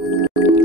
Música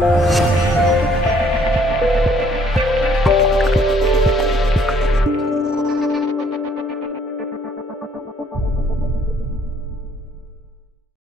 Bye.